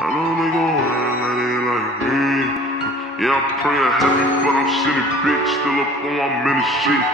I know they gon' act like they like me. Yeah, I'm praying heavy, but I'm sitting big, still up on my shit.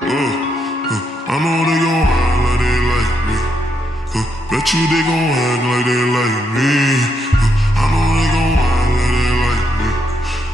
Uh, uh, I know they gon' act like they like me. Uh, bet you they gon' act like they like me. Uh, I know they gon' act like they like me.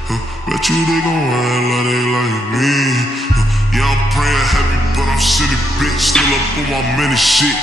Uh, bet you they gon' act like they like me. Uh, yeah, I'm praying heavy, but I'm sitting big, still up on my minute shit.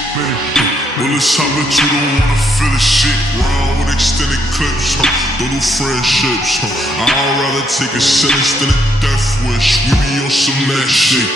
Uh, it's hot, but you don't wanna feel the shit. Round with extended clips, huh? Do friendships, huh? I'd rather take a sentence than a death wish. We be on some mad shit,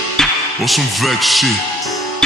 on some vex shit.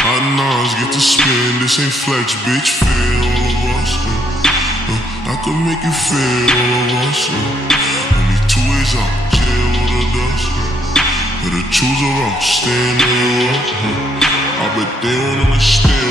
Hot nines get to spin, this ain't flex, bitch. Feel all of us, uh, uh, I could make you feel all of us. Uh. Only two ways out, jail or the dust. Uh. Better choose a route, stand there, uh. I bet they don't understand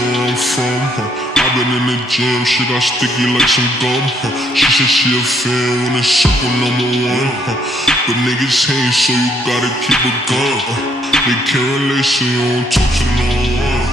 from, huh? i been in the gym, shit got sticky like some gum, huh? She said she a fan winners circle number one, huh? But niggas hate, so you gotta keep a gun? They can't relate, so you don't talk to no one?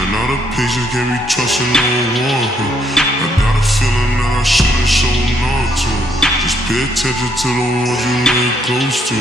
And all the patients can't be trusting no one? I got a feeling that I should've shown on to. Just pay attention to the ones you ain't close to.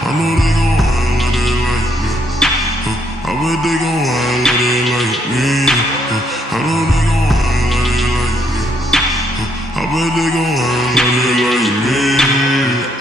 I know they gon' bet they gon' ride like they like me. I know they gon' ride like they like me. I bet they gon' ride like they like me.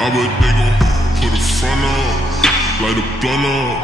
I bet they gon' put a front up, light a blunt up.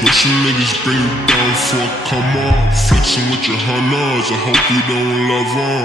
Most you niggas bring you down for a come on. Flexing with your hunters, I hope you don't love on.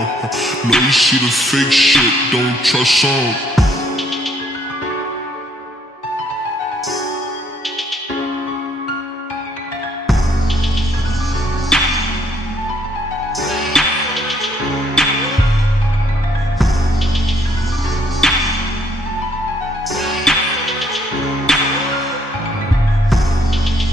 Know you see the fake shit, don't trust on.